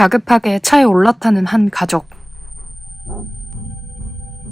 다급하게 차에 올라타는 한 가족.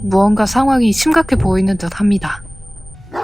무언가 상황이 심각해 보이는 듯 합니다.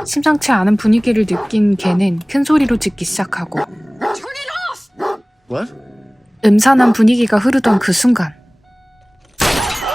심상치 않은 분위기를 느낀 개는 큰 소리로 짖기 시작하고? 음산한 분위기가 흐르던 그 순간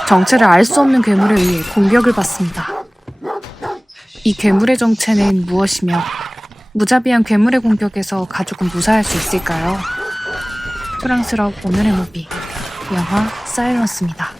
정체를 알 수 없는 괴물에 의해 공격을 받습니다. 이 괴물의 정체는 무엇이며 무자비한 괴물의 공격에서 가족은 무사할 수 있을까요? 소랑스러운 오늘의 무비 영화 사이런스입니다.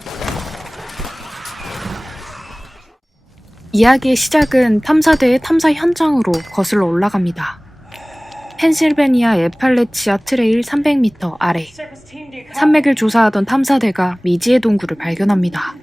이야기의 시작은 탐사대의 탐사 현장으로 거슬러 올라갑니다. 펜실베니아 에팔레치아 트레일 300m 아래 산맥을 조사하던 탐사대가 미지의 동굴을 발견합니다.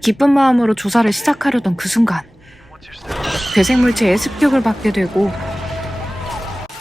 기쁜 마음으로 조사를 시작하려던 그 순간 괴생물체의 습격을 받게 되고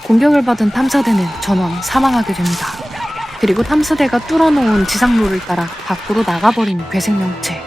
공격을 받은 탐사대는 전원 사망하게 됩니다. 그리고 탐사대가 뚫어놓은 지상로를 따라 밖으로 나가버린 괴생명체.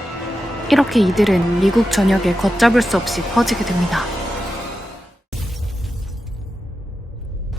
이렇게 이들은 미국 전역에 걷잡을 수 없이 퍼지게 됩니다.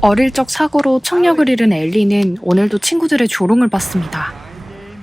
어릴 적 사고로 청력을 잃은 엘리는 오늘도 친구들의 조롱을 받습니다.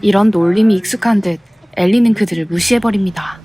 이런 놀림이 익숙한 듯 엘리는 그들을 무시해버립니다.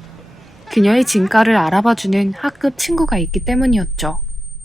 그녀의 진가를 알아봐주는 학급 친구가 있기 때문이었죠.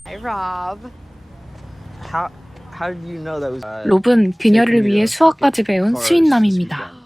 Hi, 롭은 그녀를 위해 수학까지 배운 스윗남입니다.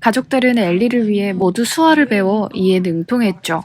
가족들은 엘리를 위해 모두 수화를 배워 이에 능통했죠.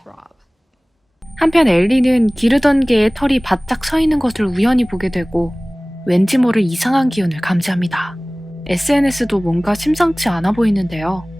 한편 엘리는 기르던 개의 털이 바짝 서 있는 것을 우연히 보게 되고 왠지 모를 이상한 기운을 감지합니다. SNS도 뭔가 심상치 않아 보이는데요.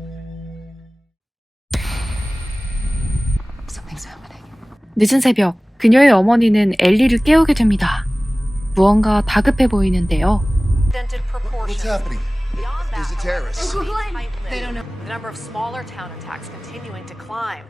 늦은 새벽, 그녀의 어머니는 엘리를 깨우게 됩니다. 무언가 다급해 보이는데요. unprecedented proportions. What's happening? Beyond that, There's a terrorist. they don't know. The number of smaller town attacks continuing to climb.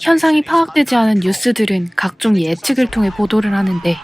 현상이 파악되지 않은 뉴스들은 각종 예측을 통해 보도를 하는데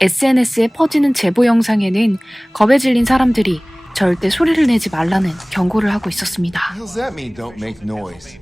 SNS에 퍼지는 제보 영상에는 겁에 질린 사람들이 절대 소리를 내지 말라는 경고를 하고 있었습니다. What does that mean? Don't make noise.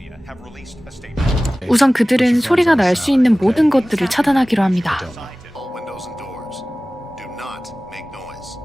우선 그들은 소리가 날 수 있는 모든 것들을 차단하기로 합니다. all windows and doors. Do not make noise.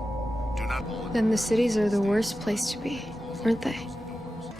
Do not Then the cities are the worst place to be, aren't they?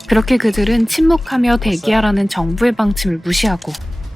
그렇게 그들은 침묵하며 대기하라는 정부의 방침을 무시하고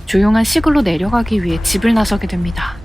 조용한 시골로 내려가기 위해 집을 나서게 됩니다.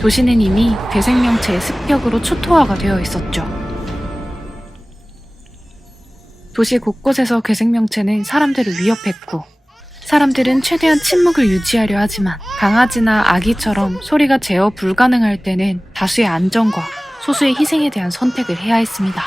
도시는 이미 괴생명체의 습격으로 초토화가 되어 있었죠. 도시 곳곳에서 괴생명체는 사람들을 위협했고 사람들은 최대한 침묵을 유지하려 하지만 강아지나 아기처럼 소리가 제어 불가능할 때는 다수의 안전과 소수의 희생에 대한 선택을 해야 했습니다.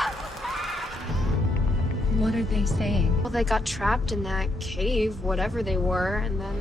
What are they saying? Well, they got trapped in that cave, whatever they were, and then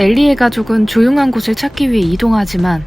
엘리의 가족은 조용한 곳을 찾기 위해 이동하지만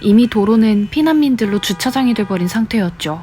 이미 도로는 피난민들로 주차장이 돼버린 상태였죠.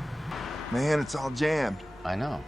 Man, it's all jammed. I know.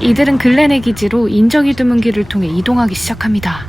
이들은 글렌의 기지로 인적이 드문 길을 통해 이동하기 시작합니다.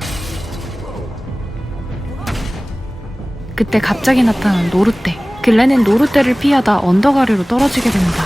그때 갑자기 나타난 노르떼. 글렌은 노르떼를 피하다 언덕 아래로 떨어지게 됩니다.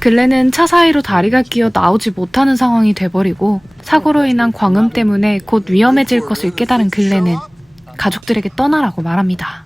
글렌은 차 사이로 다리가 끼어 나오지 못하는 상황이 돼버리고 사고로 인한 광음 때문에 곧 위험해질 것을 깨달은 글렌은 가족들에게 떠나라고 말합니다.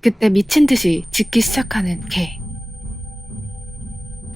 그때 미친 듯이 짖기 시작하는 개.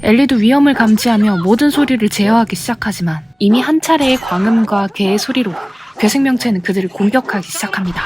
엘리도 위험을 감지하며 모든 소리를 제어하기 시작하지만 이미 한 차례의 광음과 개의 소리로 괴생명체는 그들을 공격하기 시작합니다.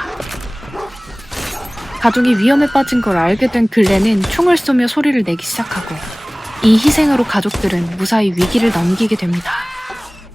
가족이 위험에 빠진 걸 알게 된 글렌은 총을 쏘며 소리를 내기 시작하고 이 희생으로 가족들은 무사히 위기를 넘기게 됩니다.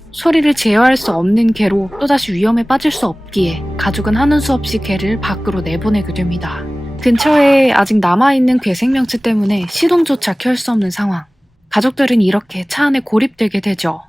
소리를 제어할 수 없는 개로 또다시 위험에 빠질 수 없기에 가족은 하는 수 없이 개를 밖으로 내보내게 됩니다. 근처에 아직 남아있는 괴생명체 때문에 시동조차 켤 수 없는 상황. 가족들은 이렇게 차 안에 고립되게 되죠.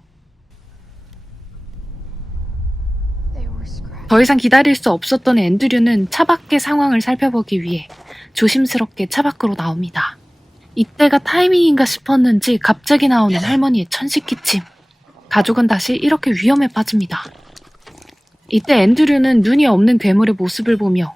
더 이상 기다릴 수 없었던 앤드류는 차 밖의 상황을 살펴보기 위해 조심스럽게 차 밖으로 나옵니다. 이때가 타이밍인가 싶었는지 갑자기 나오는 할머니의 천식 기침. 가족은 다시 이렇게 위험에 빠집니다. 이때 앤드류는 눈이 없는 괴물의 모습을 보며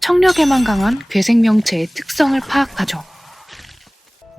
청력에만 강한 괴생명체의 특성을 파악하죠.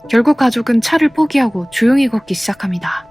결국 가족은 차를 포기하고 조용히 걷기 시작합니다.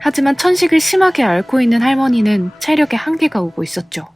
하지만 천식을 심하게 앓고 있는 할머니는 체력에 한계가 오고 있었죠.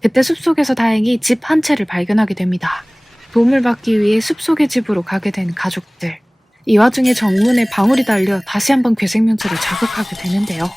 그때 숲속에서 다행히 집 한 채를 발견하게 됩니다. 도움을 받기 위해 숲속의 집으로 가게 된 가족들. 이 와중에 정문에 방울이 달려 다시 한번 괴생명체를 자극하게 되는데요.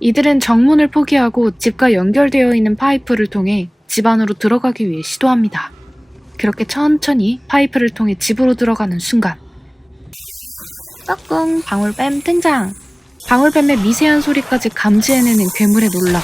이들은 정문을 포기하고 집과 연결되어 있는 파이프를 통해 집 안으로 들어가기 위해 시도합니다. 그렇게 천천히 파이프를 통해 집으로 들어가는 순간 까꿍 방울뱀 등장 방울뱀의 미세한 소리까지 감지해내는 괴물에 놀라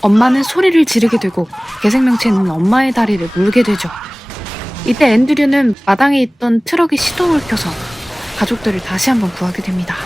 엄마는 소리를 지르게 되고 개생명체는 엄마의 다리를 물게 되죠. 이때 앤드류는 마당에 있던 트럭에 시동을 켜서 가족들을 다시 한번 구하게 됩니다.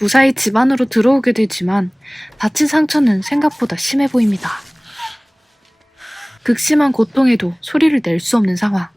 무사히 집 안으로 들어오게 되지만 다친 상처는 생각보다 심해 보입니다. 극심한 고통에도 소리를 낼 수 없는 상황.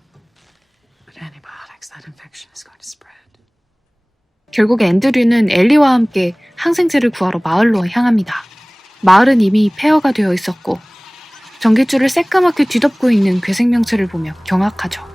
결국 앤드류는 엘리와 함께 항생제를 구하러 마을로 향합니다. 마을은 이미 폐허가 되어 있었고 전기줄을 새까맣게 뒤덮고 있는 괴생명체를 보며 경악하죠.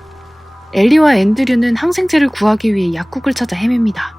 엘리와 앤드류는 항생제를 구하기 위해 약국을 찾아 헤맵니다.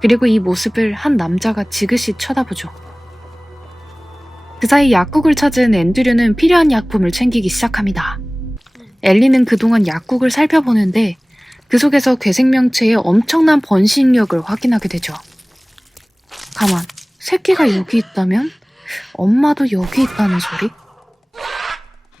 그리고 이 모습을 한 남자가 지그시 쳐다보죠. 그 사이 약국을 찾은 앤드류는 필요한 약품을 챙기기 시작합니다. 엘리는 그동안 약국을 살펴보는데 그 속에서 괴생명체의 엄청난 번식력을 확인하게 되죠. 가만, 새끼가 여기 있다면 엄마도 여기 있다는 소리?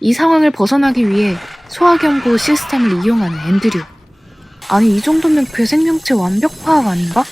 이 상황을 벗어나기 위해 소화경보 시스템을 이용하는 앤드류. 아니, 이 정도면 괴생명체 완벽 파악 아닌가?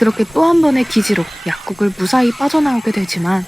그렇게 또 한 번의 기지로 약국을 무사히 빠져나오게 되지만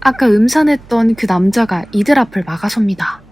아까 음산했던 그 남자가 이들 앞을 막아섭니다.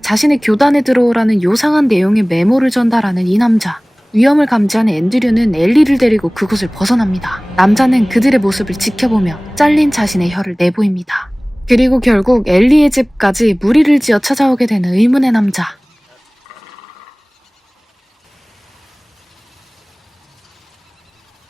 자신의 교단에 들어오라는 요상한 내용의 메모를 전달하는 이 남자. 위험을 감지하는 앤드류는 엘리를 데리고 그곳을 벗어납니다. 남자는 그들의 모습을 지켜보며 잘린 자신의 혀를 내보입니다. 그리고 결국 엘리의 집까지 무리를 지어 찾아오게 되는 의문의 남자.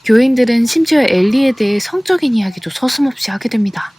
교인들은 심지어 엘리에 대해 성적인 이야기도 서슴없이 하게 됩니다.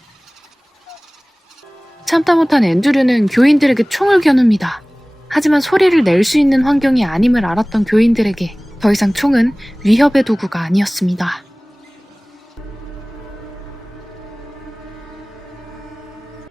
참다 못한 앤드류는 교인들에게 총을 겨눕니다. 하지만 소리를 낼 수 있는 환경이 아님을 알았던 교인들에게 더 이상 총은 위협의 도구가 아니었습니다.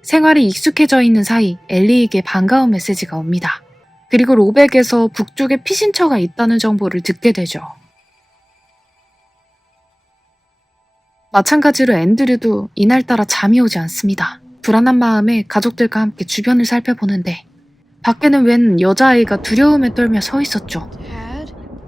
생활이 익숙해져 있는 사이 엘리에게 반가운 메시지가 옵니다. 그리고 로백에서 북쪽에 피신처가 있다는 정보를 듣게 되죠. 마찬가지로 앤드류도 이날따라 잠이 오지 않습니다. 불안한 마음에 가족들과 함께 주변을 살펴보는데 밖에는 웬 여자아이가 두려움에 떨며 서 있었죠.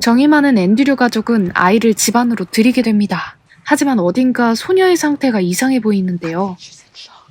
정이 많은 앤드류 가족은 아이를 집 안으로 들이게 됩니다. 하지만 어딘가 소녀의 상태가 이상해 보이는데요.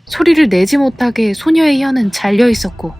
소리를 내지 못하게 소녀의 혀는 잘려 있었고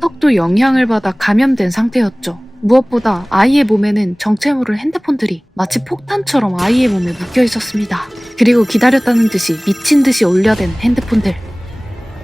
턱도 영향을 받아 감염된 상태였죠. 무엇보다 아이의 몸에는 정체모를 핸드폰들이 마치 폭탄처럼 아이의 몸에 묶여 있었습니다. 그리고 기다렸다는 듯이 미친 듯이 올려댄 핸드폰들.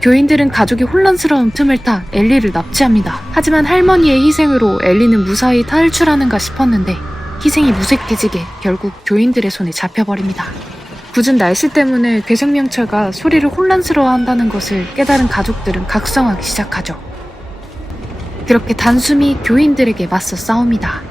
교인들은 가족이 혼란스러운 틈을 타 엘리를 납치합니다. 하지만 할머니의 희생으로 엘리는 무사히 탈출하는가 싶었는데 희생이 무색해지게 결국 교인들의 손에 잡혀버립니다. 굳은 날씨 때문에 괴생명체가 소리를 혼란스러워한다는 것을 깨달은 가족들은 각성하기 시작하죠. 그렇게 단숨이 교인들에게 맞서 싸웁니다.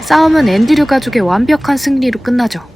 싸움은 앤드류 가족의 완벽한 승리로 끝나죠.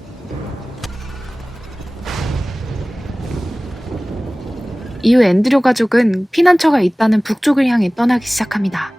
이후 앤드류 가족은 피난처가 있다는 북쪽을 향해 떠나기 시작합니다.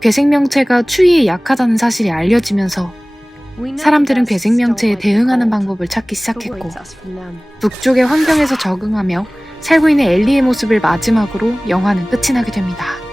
괴생명체가 추위에 약하다는 사실이 알려지면서 사람들은 괴생명체에 대응하는 방법을 찾기 시작했고 북쪽의 환경에서 적응하며 살고 있는 엘리의 모습을 마지막으로 영화는 끝이 나게 됩니다.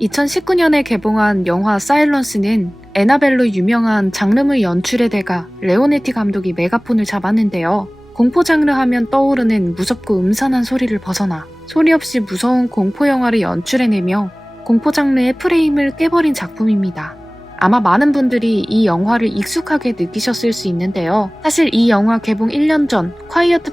2019년에 개봉한 영화 사일런스는 에나벨로 유명한 장르물 연출의 대가 레오네티 감독이 메가폰을 잡았는데요. 공포 장르 하면 떠오르는 무섭고 음산한 소리를 벗어나 소리 없이 무서운 공포 영화를 연출해내며 공포 장르의 프레임을 깨버린 작품입니다. 아마 많은 분들이 이 영화를 익숙하게 느끼셨을 수 있는데요. 사실 이 영화 개봉 1년 전 quiet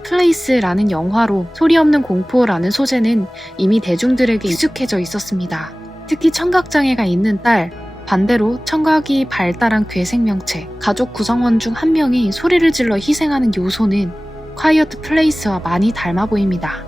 place라는 영화로 소리 없는 공포라는 소재는 이미 대중들에게 익숙해져 있었습니다. 특히 청각장애가 있는 딸, 반대로 청각이 발달한 괴생명체, 가족 구성원 중 한 명이 소리를 질러 희생하는 요소는 quiet place와 많이 닮아 보입니다.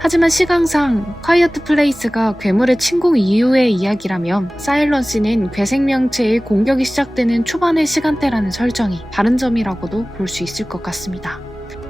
하지만 시간상 콰이어트 플레이스가 괴물의 침공 이후의 이야기라면 사일런스는 괴생명체의 공격이 시작되는 초반의 시간대라는 설정이 다른 점이라고도 볼 수 있을 것 같습니다.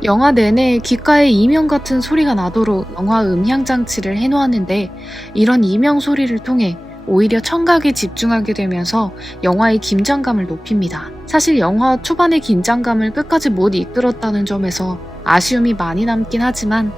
영화 내내 귓가에 이명 같은 소리가 나도록 영화 음향 장치를 해놓았는데 이런 이명 소리를 통해 오히려 청각에 집중하게 되면서 영화의 긴장감을 높입니다. 사실 영화 초반의 긴장감을 끝까지 못 이끌었다는 점에서 아쉬움이 많이 남긴 하지만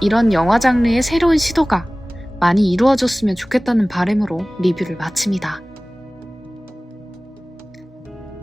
이런 영화 장르의 새로운 시도가 많이 이루어졌으면 좋겠다는 바람으로 리뷰를 마칩니다.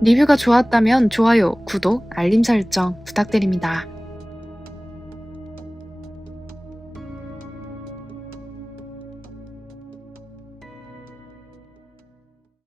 리뷰가 좋았다면 좋아요, 구독, 알림 설정 부탁드립니다.